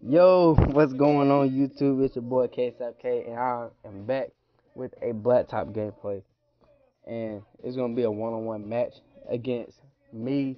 Yo, what's going on YouTube? It's your boy KSFK and I am back with a Blacktop gameplay. And it's gonna be a one-on-one -on -one match against me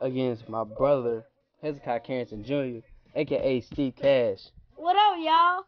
against my brother Hezekiah Carrington Jr. aka Steve Cash. What up, y'all?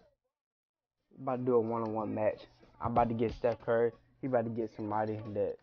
About to do a one-on-one -on -one match. I'm about to get Steph Curry. He about to get somebody that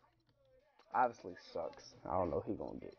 obviously sucks. I don't know who he gonna get.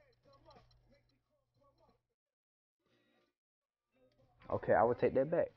Okay, I will take that back.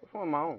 Which one am I on?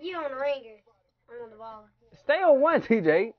You on the ringer. I'm on the ball. Stay on one, TJ.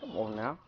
Come on now.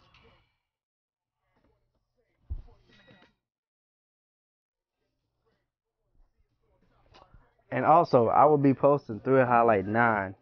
And also, I will be posting through highlight 9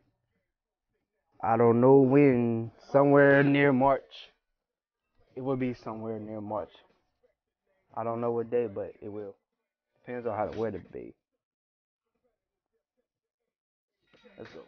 I don't know when, somewhere near March. It will be somewhere near March. I don't know what day, but it will. Depends on how the weather be. Let's go.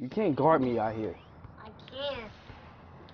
You can't guard me out here. I can't.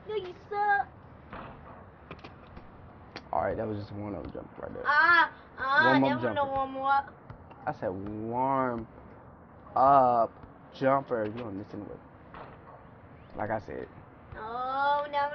No, you suck. Alright, that was just one of them jump right there. Ah, ah, Warm up never jumper. know warm up. I said warm up jumper. You don't listen it. Like I said. Oh, no,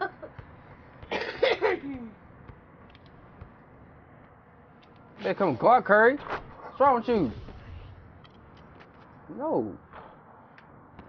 no, no. Hey, come guard Curry. What's wrong with you? No.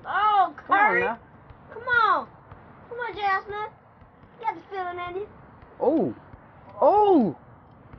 oh, Curry. Come on now. Come on. Come on, Jasmine. You got the feeling in you. Oh. Oh.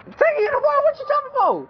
Take it in the ball. What you jumping for?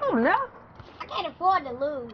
Come on now. I can't afford to lose.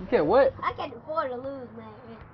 You can't what? I can't afford to lose, man.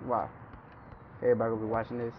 Why? Everybody gonna be watching this.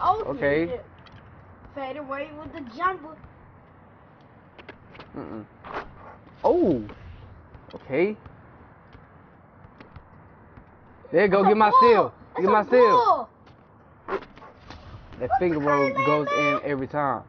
Oh, Okay. shit. Fade away with the jumper. Mm-mm. Oh. Okay. There you go. That's Get my. That's Get my pull. That finger roll goes in every time.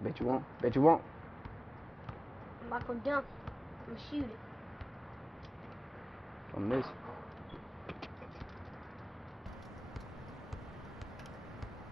Bet you won't. Bet you won't. I'm not gonna dunk. I'm gonna shoot it. Gonna miss.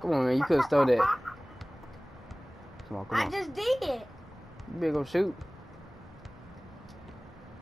Come on, man. You could have stole that. Come on, come I on. just did. You better go shoot.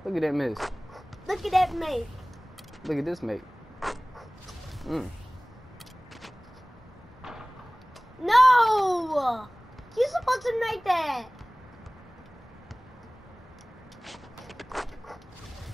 Look at that miss. Look at that mate. Look at this mate. Mm. No! You're supposed to make that.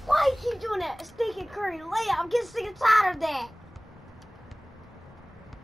Why you keep doing that? Stinking curry layup. I'm getting sick and tired of that.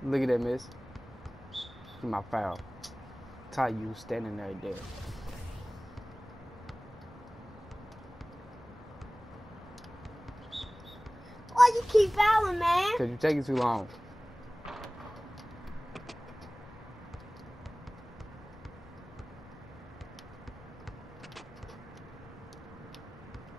Look at that miss. My foul. Ty, you standing right there. Why you keep fouling, man? Cause you're taking too long.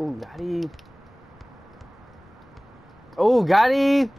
Oh, got him. Oh, got him.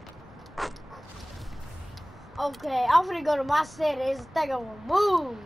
Okay, I'm gonna go to my settings. Think I'm gonna move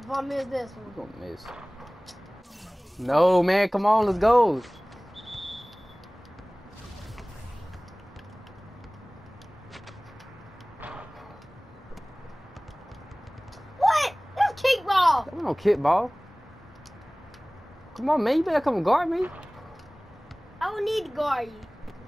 if I miss this one. You one. gonna miss. No, man, come on, let's go. What? That's kickball. That was no kickball. Come on, man, you better come guard me. I don't need to guard you.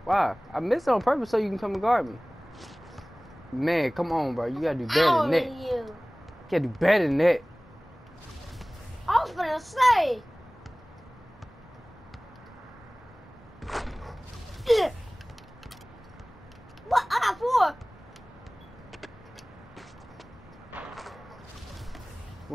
Why? I missed it on purpose so you can come and guard me. Man, come on, bro. You gotta do better than that. You you. gotta do better than that. I was gonna say. What? I got four.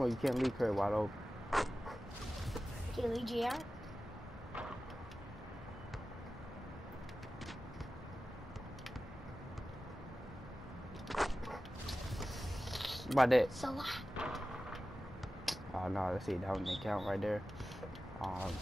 On, you can't leave her wide open. Can you? How about that? So what? Oh no, let's see, that one didn't count right there. Um,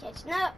Catching up.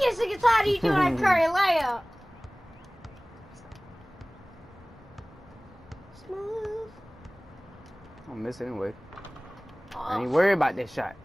get sick and tired of you doing that curry layup. I'm miss anyway. Oh, I ain't worried about this shot.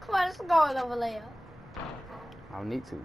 Come on, let's go over layup. I don't need to.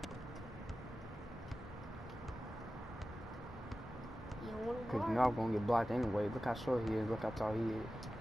Cause you know I'm gonna get blocked anyway. Look how short he is. Look how tall he is.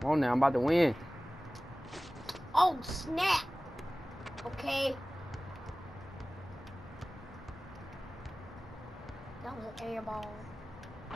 Come on now, I'm about to win. Oh, snap. Okay. That was an air ball.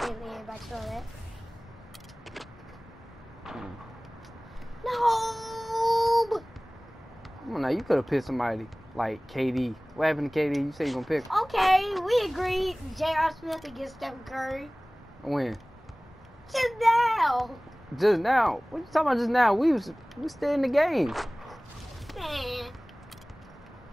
Didn't everybody saw that? No. Come on now, you could have picked somebody like KD. What happened to KD? You say you're gonna pick Okay, we agreed. J.R. Smith against Stephen Curry. when? Just now. Just now. What you talking about? Just now? We was we still in the game. Man.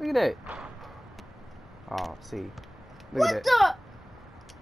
Look at that. Oh, see. Look what at that.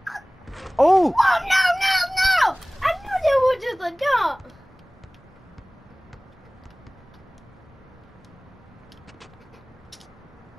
the? Oh, Oh, no, no, no. I knew that was just a dunk.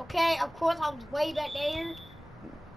Okay, of course I was way back there.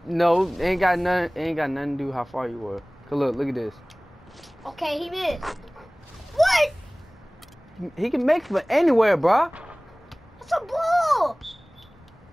no, ain't got none. Ain't got nothing to do how far you were. Cause look, look at this. Okay, he missed. What? He can make from anywhere, bro. It's a ball.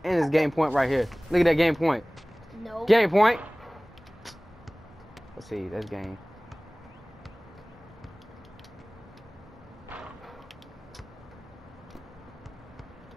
And his game point right here. Look at that game point. No. Game point. Let's see. That's game.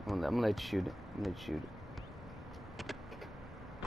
I'm gonna, I'm gonna let you shoot it. I'm gonna let you shoot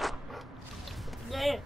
it. Yeah.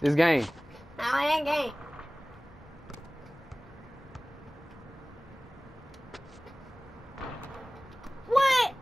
This game. Now I ain't game. What?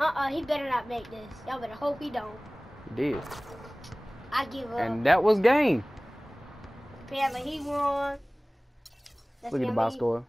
Uh-uh, he better not make this. Y'all better hope he don't. You did. I give up. And that was game. Apparently he won. That's Look at the box score.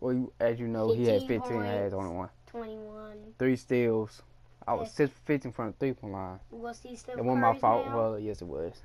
Well, you, as you know, he had 15 15 and I had points. only one. 21. Three steals. I was Yes. six fifteen from the three point line. We'll see Steph It wasn't my fault. now. Well, yes, it was.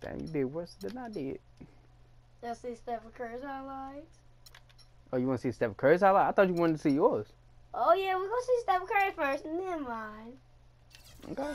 Damn, you did worse than I did. Let's see Steph Curry's highlights. Oh, you want to see Steph Curry's highlight? I thought you wanted to see yours. Oh yeah, we're gonna see Steph Curry first, and then mine. Okay.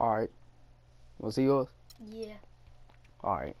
All right. Want to see yours? Yeah. All right.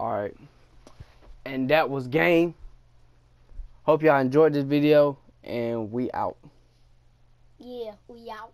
All right. That was game. Hope y'all enjoyed this video and we out. Yeah, we out.